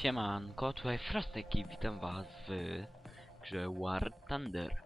Siemanko, tutaj Frostek i witam was w grze War Thunder.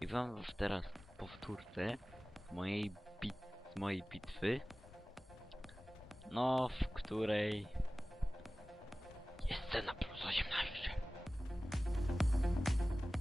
I wam teraz powtórce mojej bit z mojej bitwy. No, w której jest cena plus 18.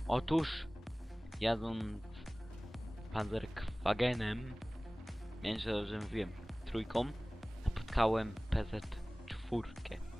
Otóż, jadąc Panzerwagenem, więcej dobrze mówiłem, trójką, napotkałem PZ-4.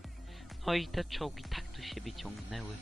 No i te czołgi tak do siebie ciągnęły,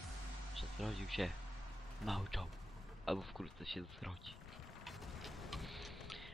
że zrodził się mały czołg. Albo wkrótce się zrodzi.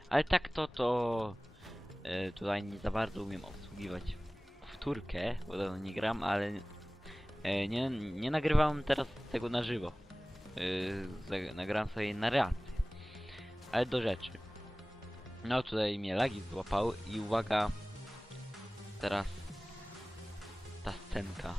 Ale tak to to e, tutaj nie za bardzo umiem obsługiwać wtórkę, bo dawno nie gram, ale e, nie, nie nagrywam teraz tego na żywo. E, nagrałem sobie narrację. Ale do rzeczy. No tutaj mnie lagi złapały i uwaga, teraz ta scenka.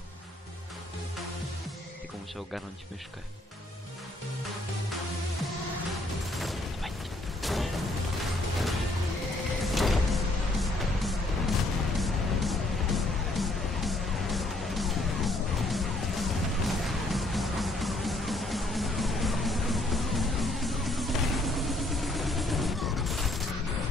Tylko muszę ogarnąć myszkę.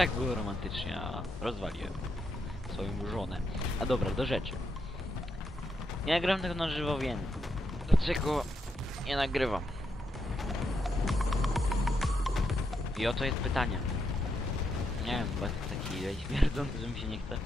Tak było romantycznie, a rozwaliłem swoją żonę. A dobra, do rzeczy. Nie nagram tego na żywo, więc dlaczego nie nagrywam? I oto jest pytanie. Nie wiem, bo jest taki śmierdzący, że mi się nie chce.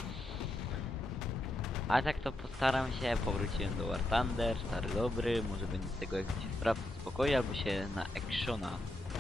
A tak to postaram się, powróciłem do War Thunder, stary dobry, może będzie z tego jakiś spraw spokoju, albo się na actiona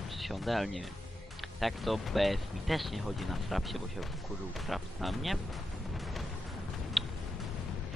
przesiądę, ale nie wiem. Tak to BS mi też nie chodzi na frapsie, bo się wkurzył fraps na mnie.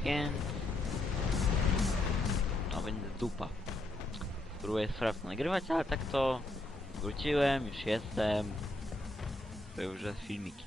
Więc... No będzie dupa. Spróbuję fraps nagrywać, ale tak to... Wróciłem, już jestem. To już jest filmiki.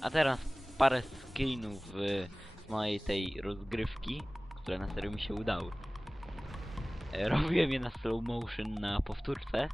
A teraz parę screenów y, z mojej tej rozgrywki, które na serio mi się udały. E, Robiłem je na slow motion na powtórce,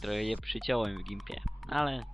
Trochę je przyciąłem w gimpie, ale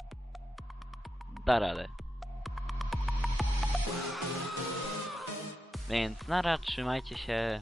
da radę. Więc nara, trzymajcie się,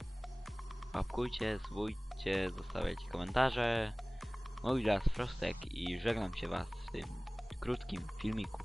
łapkujcie, subujcie, zostawiajcie komentarze. Mój raz Frostek i żegnam się was w tym krótkim filmiku.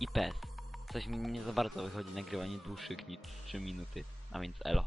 I PES. Coś mi nie za bardzo wychodzi nagrywanie dłuższych niż 3 minuty, a więc elo.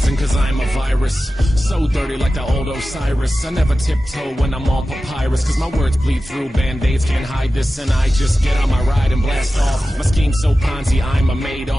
Sanitizing cause I'm a virus. So dirty like the old Osiris. I never tiptoe when I'm on papyrus cause my words bleed through band-aids can't hide this and I just get on my ride and blast off. My scheme's so Ponzi I'm a made